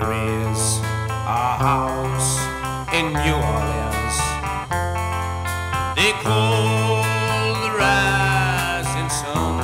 There is a house in New Orleans. They call the rising sun.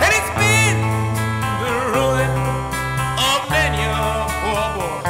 And it's been the ruin of many a poor boy.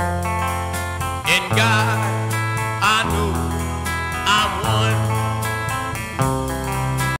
And God